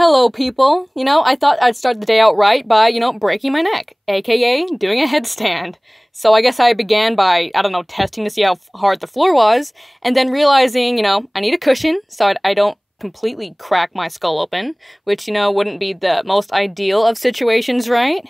Hello, people. You know, I thought I'd start the day out right by, you know, breaking my neck, aka doing a headstand. So I guess I began by, I don't know, testing to see how hard the floor was, and then realizing, you know, I need a cushion so I, I don't completely crack my skull open, which, you know, wouldn't be the most ideal of situations, right?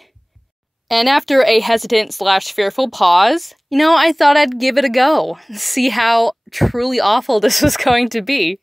And after a hesitant slash fearful pause, you know, I thought I'd give it a go, see how truly awful this was going to be.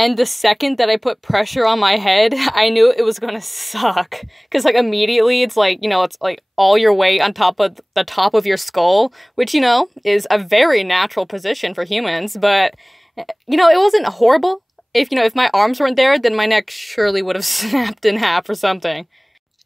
And the second that I put pressure on my head, I knew it was gonna suck. Cause like immediately it's like, you know, it's like all your weight on top of the top of your skull, which, you know, is a very natural position for humans, but eh, you know, it wasn't horrible. If you know, if my arms weren't there, then my neck surely would have snapped in half or something.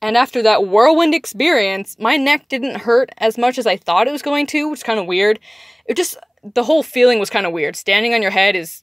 And after that whirlwind experience, my neck didn't hurt as much as I thought it was going to, which is kind of weird. It just, the whole feeling was kind of weird. Standing on your head is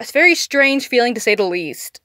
a very strange feeling to say the least.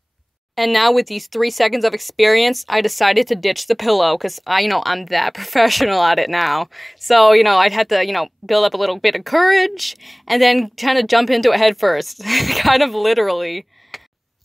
And now with these three seconds of experience, I decided to ditch the pillow because I, you know, I'm that professional at it now. So, you know, I'd had to, you know, build up a little bit of courage and then kind of jump into it head first, kind of literally.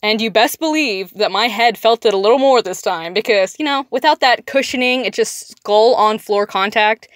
And you best believe that my head felt it a little more this time because, you know, without that cushioning, it's just skull on floor contact.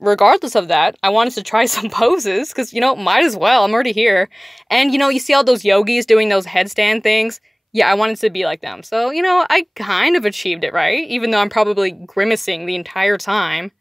Regardless of that, I wanted to try some poses because, you know, might as well. I'm already here. And, you know, you see all those yogis doing those headstand things. Yeah, I wanted to be like them. So, you know, I kind of achieved it, right? Even though I'm probably grimacing the entire time.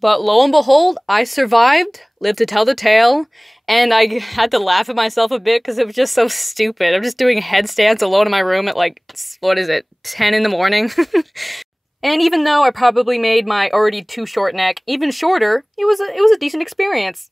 But lo and behold, I survived, lived to tell the tale, and I had to laugh at myself a bit because it was just so stupid. I'm just doing headstands alone in my room at like, what is it, 10 in the morning? and even though I probably made my already too short neck even shorter, it was a, it was a decent experience.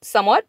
Somewhat.